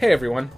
Hey everyone.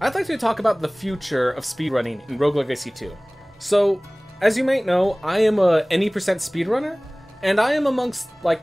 I'd like to talk about the future of speedrunning in Rogue Legacy 2. So, as you might know, I am a any percent speedrunner, and I am amongst like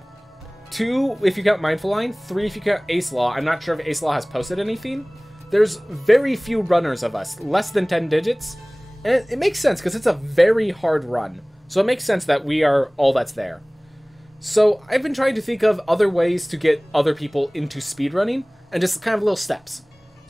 two if you count Mindful Line, three if you count Ace Law. I'm not sure if Ace Law has posted anything. There's very few runners of us, less than 10 digits, and it, it makes sense because it's a very hard run. So it makes sense that we are all that's there. So I've been trying to think of other ways to get other people into speedrunning, and just kind of little steps.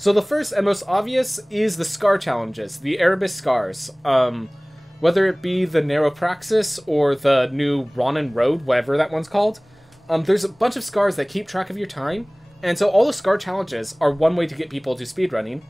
So the first and most obvious is the scar challenges, the Erebus scars. Um, whether it be the Neuropraxis or the new Ronin Road, whatever that one's called, um, there's a bunch of scars that keep track of your time, and so all the scar challenges are one way to get people to speedrunning.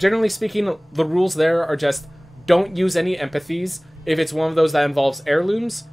Generally speaking, the rules there are just don't use any empathies. If it's one of those that involves heirlooms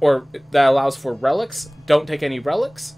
or that allows for relics, don't take any relics.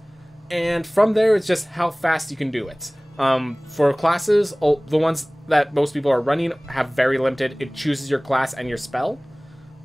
And from there, it's just how fast you can do it. Um, for classes, the ones that most people are running have very limited. It chooses your class and your spell.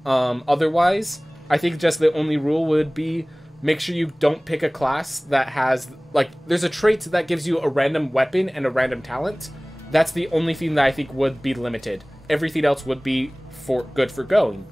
Um, otherwise, I think just the only rule would be make sure you don't pick a class that has like there's a trait that gives you a random weapon and a random talent. That's the only thing that I think would be limited. Everything else would be for good for going.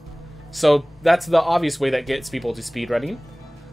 So that's the obvious way that gets people to speedrunning.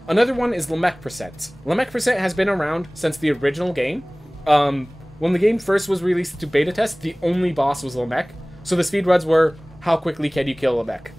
Another one is Lamech percent. Lamech percent has been around since the original game. Um, when the game first was released to beta test, the only boss was Lamech. So the speedruns were how quickly can you kill Lamech?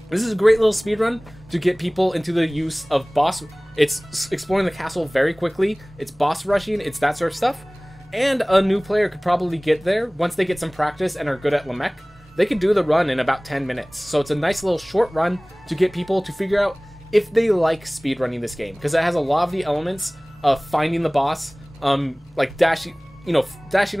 This is a great little speedrun to get people into the use of boss. It's exploring the castle very quickly. It's boss rushing. It's that sort of stuff. And a new player could probably get there once they get some practice and are good at Lamech. They can do the run in about 10 minutes. So it's a nice little short run to get people to figure out if they like speedrunning this game because it has a lot of the elements of finding the boss, um, like dashing, you know, dashing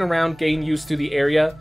around, getting used to the area,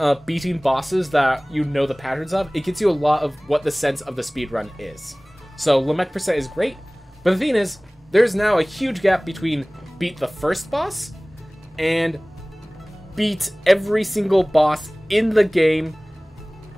uh, beating bosses that you know the patterns of, it gets you a lot of what the sense of the speed run is. So Lamech percent is great, but the thing is, there's now a huge gap between beat the first boss and beat every single boss in the game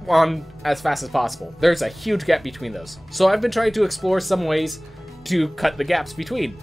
on as fast as possible. There's a huge gap between those. So I've been trying to explore some ways to cut the gaps between.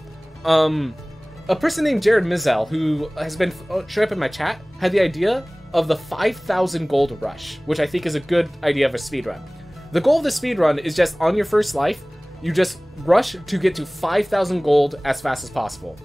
Um, a person named Jared Mizell, who has been uh, showing up in my chat, had the idea of the 5,000 gold rush, which I think is a good idea of a speedrun. The goal of the speedrun is just on your first life, you just rush to get to 5,000 gold as fast as possible.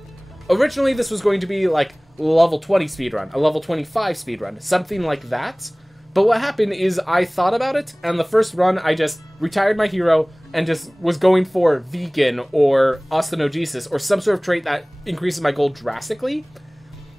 Originally, this was going to be like level 20 speedrun, a level 25 speedrun, something like that. But what happened is I thought about it, and the first run I just retired my hero and just was going for vegan or ostenogesis or some sort of trait that increases my gold drastically.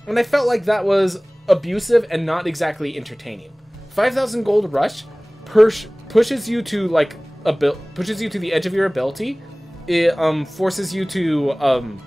And I felt like that was abusive and not exactly entertaining. 5000 gold rush push, pushes you to like a pushes you to the edge of your ability. It um forces you to um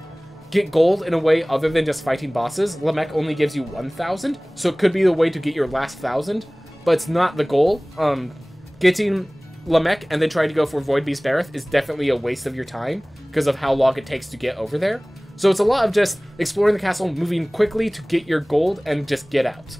get gold in a way other than just fighting bosses. Lamech only gives you 1000, so it could be the way to get your last 1000, but it's not the goal. Um getting Lamech and then trying to go for Void Beast Barroth is definitely a waste of your time because of how long it takes to get over there. So it's a lot of just exploring the castle, moving quickly to get your gold, and just get out.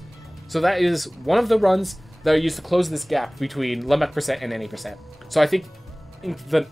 So that is one of the runs that are used to close this gap between Lamech percent and any percent. So I think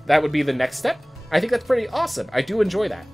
that would be the next step. I think that's pretty awesome. I do enjoy that.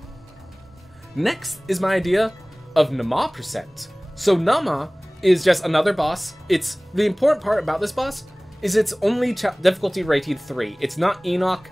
Next is my idea of Naamah percent. So Naamah is just another boss. It's the important part about this boss is it's only difficulty rating 3. It's not Enoch,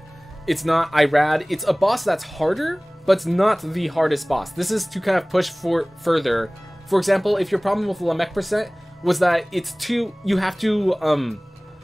it's not Irad. It's a boss that's harder, but it's not the hardest boss. This is to kind of push for further. For example, if your problem with Lamech percent was that it's too, you have to, um,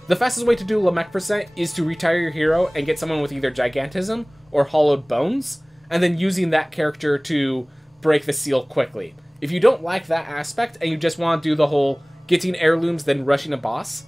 the fastest way to do Lamech percent is to retire your hero and get someone with either Gigantism or Hollowed Bones, and then using that character to break the seal quickly. If you don't like that aspect and you just want to do the whole getting heirlooms then rushing a boss,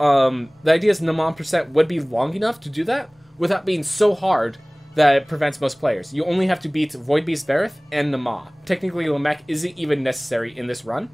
um, the idea is Naamah percent would be long enough to do that without being so hard that it prevents most players. You only have to beat Void Beast Barroth and Naamah. Technically, Lamech isn't even necessary in this run.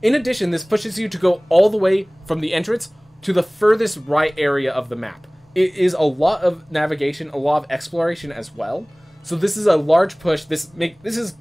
In addition, this pushes you to go all the way from the entrance to the furthest right area of the map. It is a lot of navigation, a lot of exploration as well. So this is a large push. This make this is,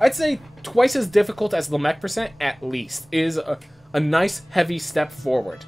I'd say, twice as difficult as Lamech percent at least. It is a, a nice heavy step forward,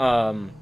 um,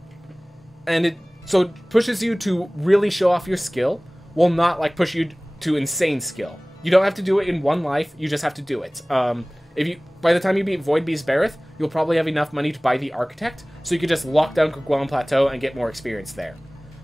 and it so it pushes you to really show off your skill will not like push you to insane skill. You don't have to do it in one life. You just have to do it. Um, If you by the time you beat Void Beast Barroth, you'll probably have enough money to buy the Architect, so you could just lock down Kerguelen Plateau and get more experience there.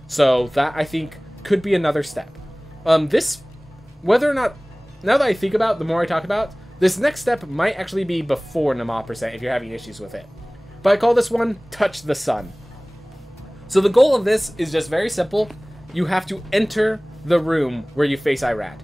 So that I think could be another step. Um, this, whether or not, now that I think about, the more I talk about, this next step might actually be before Naamah percent if you're having issues with it. But I call this one Touch the Sun. So the goal of this is just very simple. You have to enter the room where you face Irad.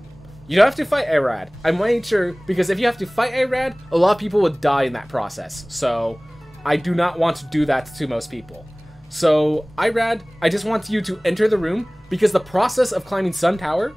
You don't have to fight Irad. I'm making sure, because if you have to fight Irad, a lot of people would die in that process. So I do not want to do that to most people. So, Irad, I just want you to enter the room, because the process of climbing Sun Tower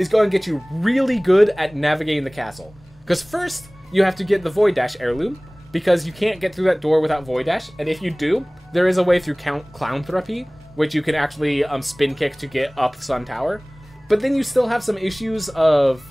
is going to get you really good at navigating the castle. Because first, you have to get the Void Dash heirloom, because you can't get through that door without Void Dash, and if you do, there is a way through Count Clown Therapy, which you can actually um, spin kick to get up Sun Tower. But then you still have some issues of,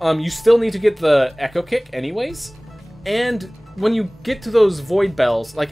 um, you still need to get the Echo Kick anyways, and when you get to those Void Bells, like,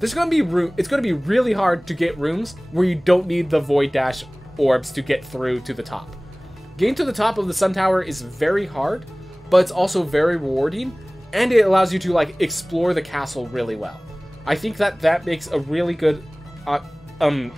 there's gonna be room, it's gonna be really hard to get rooms where you don't need the Void Dash orbs to get through to the top. Getting to the top of the Sun Tower is very hard, but it's also very rewarding, and it allows you to like explore the castle really well. I think that that makes a really good, uh, um,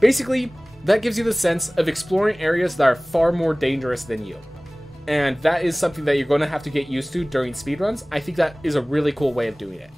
basically that gives you the sense of exploring areas that are far more dangerous than you. And that is something that you're going to have to get used to during speedruns. I think that is a really cool way of doing it.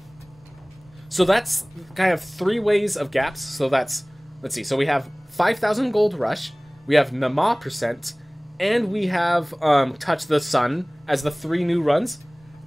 So that's kind of three ways of gaps. So that's, let's see, so we have 5,000 gold rush, we have Naamah percent, and we have um, Touch the Sun as the three new runs.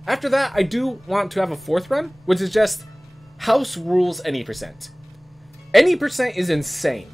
After that, I do want to have a fourth run, which is just House Rules Any Percent. Any percent is insane.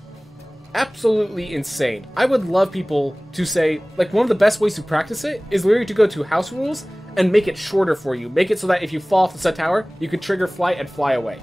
Absolutely insane. I would love people to say, like, one of the best ways to practice it is literally to go to House Rules and make it shorter for you. Make it so that if you fall off the set tower, you can trigger flight and fly away.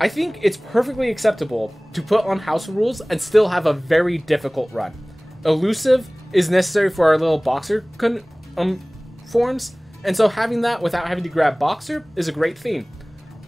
I think it's perfectly acceptable to put on House Rules and still have a very difficult run. Elusive is necessary for our little boxer um, forms, and so having that without having to grab boxer is a great thing.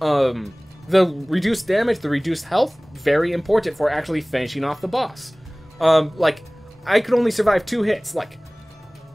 Um, the reduced damage, the reduced health, very important for actually finishing off the boss. Um, like, I could only survive two hits. Like,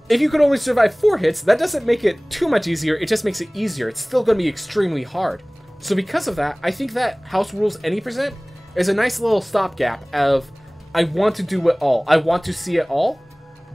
if you could only survive four hits, that doesn't make it too much easier, it just makes it easier. It's still going to be extremely hard. So because of that, I think that House Rules Any Percent is a nice little stopgap of, I want to do it all. I want to see it all,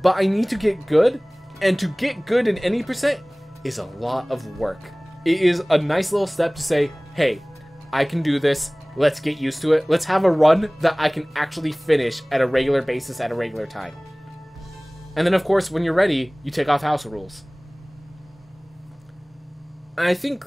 but I need to get good, and to get good in any percent is a lot of work. It is a nice little step to say, hey, I can do this. Let's get used to it. Let's have a run that I can actually finish at a regular basis at a regular time. And then, of course, when you're ready, you take off house rules. I think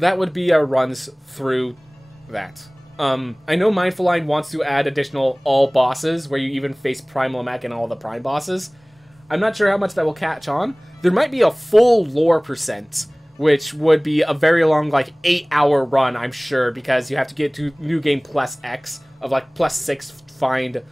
that would be our runs through that. Um, I know Mindful Line wants to add additional all bosses, where you even face Prime Lamech and all the Prime bosses. I'm not sure how much that will catch on. There might be a full lore percent, which would be a very long, like, 8-hour run, I'm sure, because you have to get to New Game plus X, of, like, plus 6 find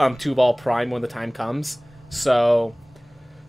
um, Tubal Prime when the time comes. So,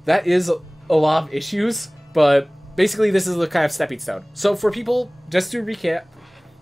that is a lot of issues, but basically this is the kind of stepping stone. So for people, just to recap,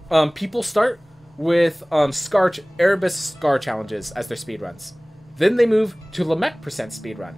um, people start with um, Scar Erebus Scar challenges as their speedruns. Then they move to Lamech percent speedrun.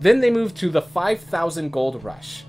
Then they move to the 5,000 gold rush.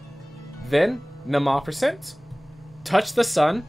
Then Naamah percent, Touch the Sun,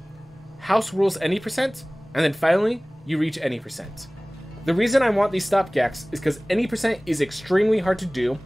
House Rules any percent, and then finally you reach any percent. The reason I want these stopgaps is because any percent is extremely hard to do,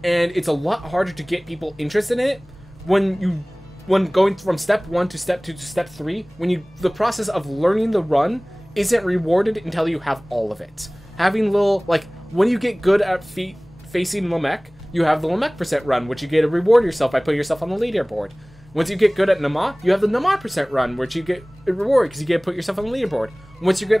and it's a lot harder to get people interested in it when you when going from step one to step two to step three, when you the process of learning the run isn't rewarded until you have all of it. Having little like when you get good at feet facing Lamech, you have the Lamech percent run, which you get to reward yourself by putting yourself on the leaderboard. Once you get good at Naamah, you have the Naamah percent run, which you get a reward because you get to put yourself on the leaderboard. Once you get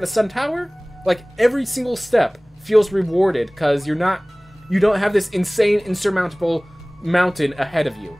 the Sun Tower, like every single step feels rewarded because you're not, you don't have this insane insurmountable mountain ahead of you.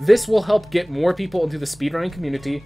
This will help get more people into the speedrunning community,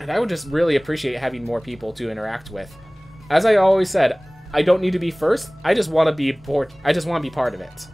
and I would just really appreciate having more people to interact with. As I always said, I don't need to be first. I just want to be part. I just want to be part of it.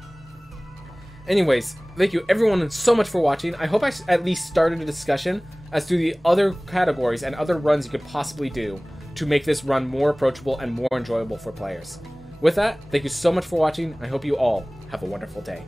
Anyways, thank you everyone so much for watching. I hope I at least started a discussion as to the other categories and other runs you could possibly do to make this run more approachable and more enjoyable for players. With that, thank you so much for watching. I hope you all have a wonderful day.